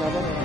Vamos.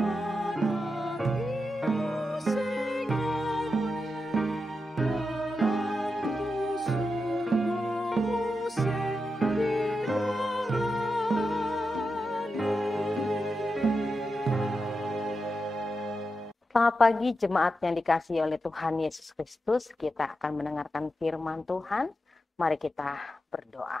Pagi jemaat yang dikasih oleh Tuhan Yesus Kristus. Kita akan mendengarkan firman Tuhan. Mari kita berdoa.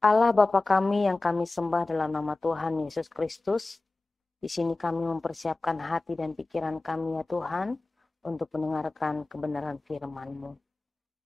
Allah Bapa kami yang kami sembah dalam nama Tuhan Yesus Kristus. Di sini kami mempersiapkan hati dan pikiran kami ya Tuhan untuk mendengarkan kebenaran firman-Mu.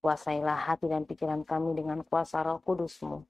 Kuasailah hati dan pikiran kami dengan kuasa roh kudus-Mu.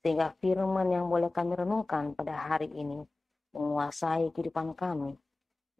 Sehingga firman yang boleh kami renungkan pada hari ini menguasai kehidupan kami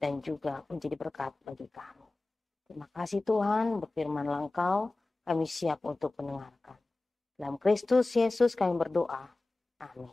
dan juga menjadi berkat bagi kami. Terima kasih Tuhan, berfirmanlah Engkau, kami siap untuk mendengarkan. Dalam Kristus Yesus kami berdoa. Amin.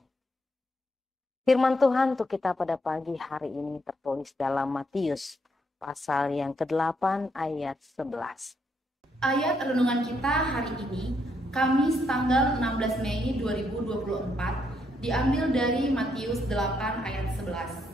Firman Tuhan untuk kita pada pagi hari ini tertulis dalam Matius pasal yang ke-8 ayat 11. Ayat renungan kita hari ini, Kamis tanggal 16 Mei 2024, diambil dari Matius 8 ayat 11.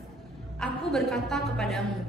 Aku berkata kepadamu,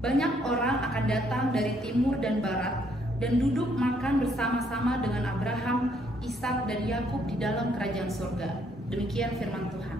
banyak orang akan datang dari timur dan barat dan duduk makan bersama-sama dengan Abraham, Ishak dan Yakub di dalam kerajaan surga. Demikian firman Tuhan.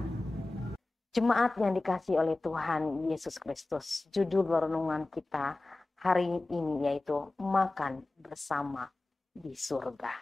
Jemaat yang dikasih oleh Tuhan Yesus Kristus, judul renungan kita hari ini yaitu makan bersama di surga.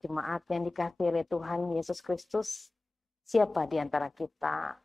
Jemaat yang dikasih oleh Tuhan Yesus Kristus, siapa di antara kita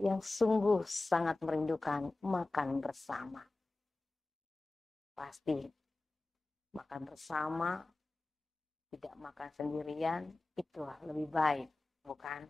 yang sungguh sangat merindukan makan bersama. Pasti makan bersama, tidak makan sendirian, itulah lebih baik, bukan?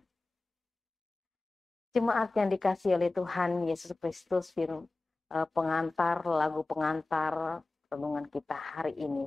Jemaat yang dikasih oleh Tuhan Yesus Kristus, firman eh, pengantar, lagu pengantar renungan kita hari ini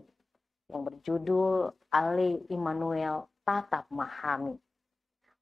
yang berjudul Ali Immanuel Tatap Mahami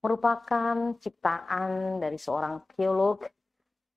merupakan ciptaan dari seorang teolog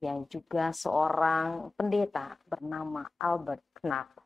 yang juga seorang pendeta bernama Albert Knapp.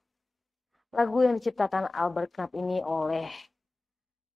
Lagu yang diciptakan Albert Knapp ini oleh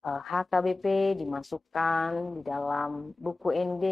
HKBP eh, dimasukkan di dalam buku ND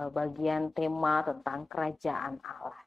eh, bagian tema tentang kerajaan Allah.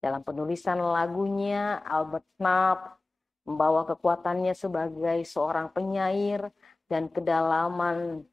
Dalam penulisan lagunya, Albert Knapp membawa kekuatannya sebagai seorang penyair dan kedalaman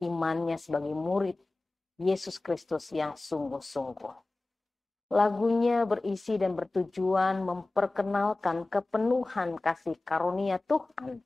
imannya sebagai murid Yesus Kristus yang sungguh-sungguh. Lagunya berisi dan bertujuan memperkenalkan kepenuhan kasih karunia Tuhan,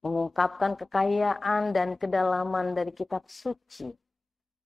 mengungkapkan kekayaan dan kedalaman dari kitab suci,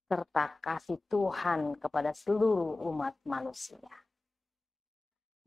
serta kasih Tuhan kepada seluruh umat manusia.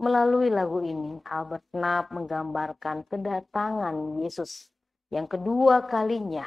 Melalui lagu ini, Albert Knapp menggambarkan kedatangan Yesus yang kedua kalinya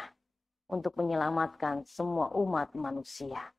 untuk menyelamatkan semua umat manusia.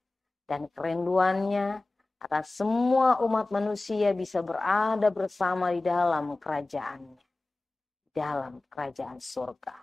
Dan kerinduannya akan semua umat manusia bisa berada bersama di dalam kerajaannya. Dalam kerajaan surga.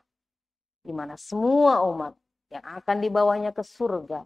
Di mana semua umat yang akan dibawanya ke surga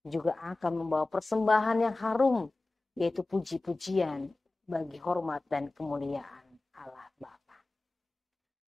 juga akan membawa persembahan yang harum, yaitu puji-pujian bagi hormat dan kemuliaan Allah Bapa.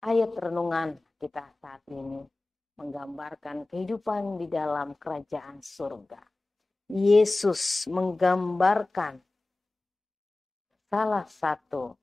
Ayat renungan kita saat ini menggambarkan kehidupan di dalam kerajaan surga. Yesus menggambarkan salah satu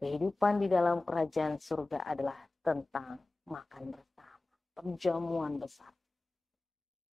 Kehidupan di dalam kerajaan surga adalah tentang makan bersama, perjamuan besar.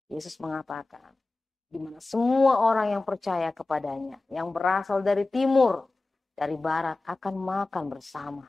Yesus mengatakan, di mana semua orang yang percaya kepadanya, yang berasal dari timur, dari barat akan makan bersama,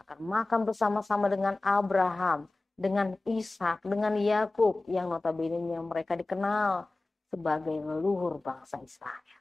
akan makan bersama-sama dengan Abraham, dengan Ishak, dengan Yakub yang notabene mereka dikenal sebagai leluhur bangsa Israel.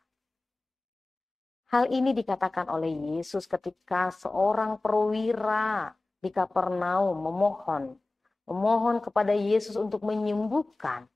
Hal ini dikatakan oleh Yesus ketika seorang perwira di Kapernaum memohon, memohon kepada Yesus untuk menyembuhkan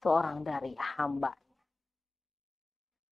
seorang dari hambanya.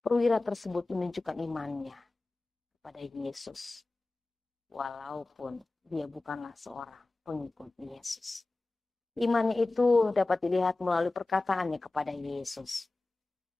Perwira tersebut menunjukkan imannya kepada Yesus, walaupun dia bukanlah seorang pengikut Yesus. Imannya itu dapat dilihat melalui perkataannya kepada Yesus.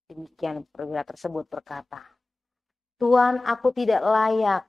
Demikian perwira tersebut berkata, Tuhan, aku tidak layak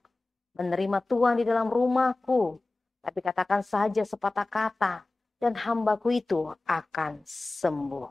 menerima Tuhan di dalam rumahku. Tapi katakan saja sepatah kata dan hambaku itu akan sembuh.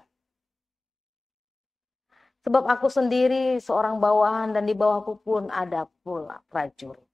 Sebab aku sendiri seorang bawahan dan di bawahku pun ada pula prajurit.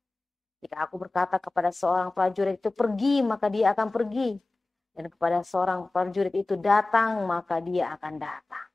Jika aku berkata kepada seorang prajurit itu pergi, maka dia akan pergi. Dan kepada seorang prajurit itu datang, maka dia akan datang.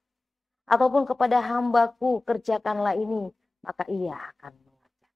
Ataupun kepada hambaku, kerjakanlah ini, maka ia akan mengerjakan.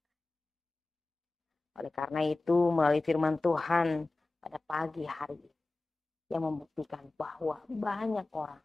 Oleh karena itu, melalui firman Tuhan pada pagi hari ini, yang membuktikan bahwa banyak orang,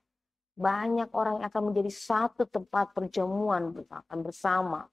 banyak orang yang akan menjadi satu tempat perjamuan akan bersama.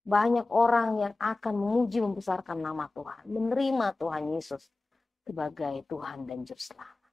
Banyak orang yang akan memuji membesarkan nama Tuhan, menerima Tuhan Yesus sebagai Tuhan dan Juru Selamat.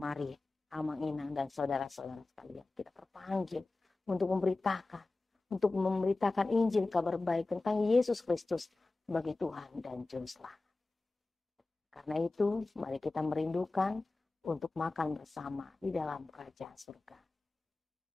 Mari Amang Inang dan saudara-saudara sekalian kita terpanggil untuk memberitakan untuk memberitakan Injil kabar baik tentang Yesus Kristus sebagai Tuhan dan Juru Selamat. Karena itu, mari kita merindukan untuk makan bersama di dalam kerajaan surga.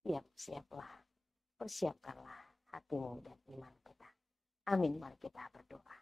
Ya, siaplah, persiapkanlah hatimu dan iman kita. Amin, mari kita berdoa.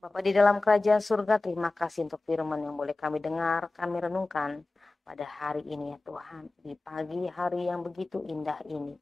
Bapak di dalam kerajaan surga, terima kasih untuk firman yang boleh kami dengar, kami renungkan pada hari ini ya Tuhan, di pagi hari yang begitu indah ini.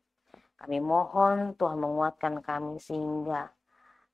Kami mohon Tuhan menguatkan kami sehingga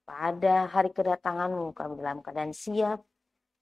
pada hari kedatanganmu kami dalam keadaan siap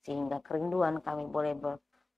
sehingga kerinduan kami boleh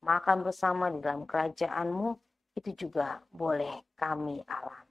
makan bersama di dalam kerajaanmu itu juga boleh kami alami.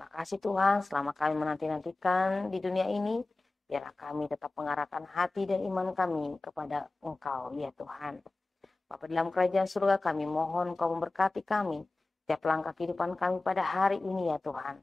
Makasih Tuhan selama kami menanti-nantikan di dunia ini biarlah kami tetap mengarahkan hati dan iman kami kepada Engkau ya Tuhan. Bapak dalam kerajaan surga kami mohon Kau memberkati kami setiap langkah kehidupan kami pada hari ini ya Tuhan.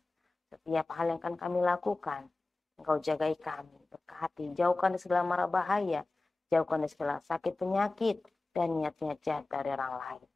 Setiap hal yang akan kami lakukan, Engkau jagai kami, berkati, jauhkan dari segala mara bahaya, jauhkan dari segala sakit penyakit, dan niat-niat jahat dari orang lain.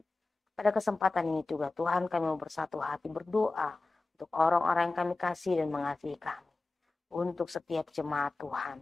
Pada kesempatan ini juga Tuhan kami mau bersatu hati berdoa untuk orang-orang yang kami kasih dan mengasihi kami. Untuk setiap jemaat Tuhan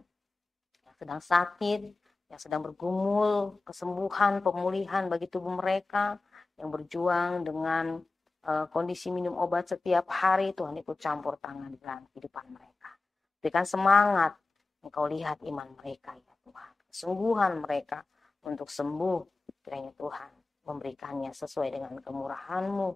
yang sedang sakit, yang sedang bergumul, kesembuhan, pemulihan bagi tubuh mereka, yang berjuang dengan uh, kondisi minum obat setiap hari Tuhan ikut campur tangan dalam kehidupan mereka. Berikan semangat, engkau lihat iman mereka ya Tuhan. Kesungguhan mereka untuk sembuh, kiranya Tuhan memberikannya sesuai dengan kemurahan-Mu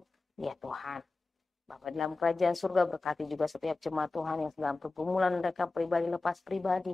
ya Tuhan. Bapak dalam kerajaan surga berkati juga setiap jemaat Tuhan yang sedang pergumulan mereka pribadi lepas pribadi,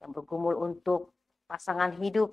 yang bergumul untuk pasangan hidup,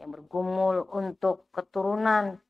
yang bergumul untuk keturunan,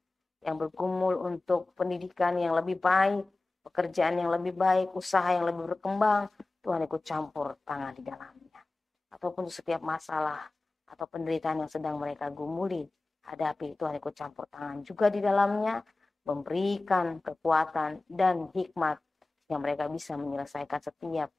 yang bergumul untuk pendidikan yang lebih baik, pekerjaan yang lebih baik, usaha yang lebih berkembang, Tuhan ikut campur tangan di dalamnya. Ataupun setiap masalah atau penderitaan yang sedang mereka gumuli, hadapi Tuhan ikut campur tangan juga di dalamnya, memberikan kekuatan dan hikmat yang mereka bisa menyelesaikan setiap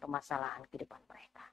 permasalahan kehidupan mereka.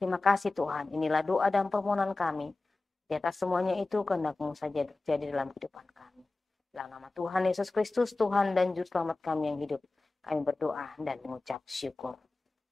Terima kasih Tuhan, inilah doa dan permohonan kami. Di atas semuanya itu kehendakmu saja terjadi dalam kehidupan kami. Dalam nama Tuhan Yesus Kristus, Tuhan dan Juru Selamat kami yang hidup, kami berdoa dan mengucap syukur.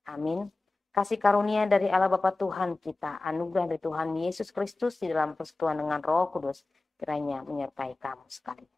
Amin. Kasih karunia dari Allah Bapa Tuhan kita, anugerah dari Tuhan Yesus Kristus di dalam persekutuan dengan Roh Kudus, kiranya menyertai kamu sekali.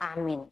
Amin.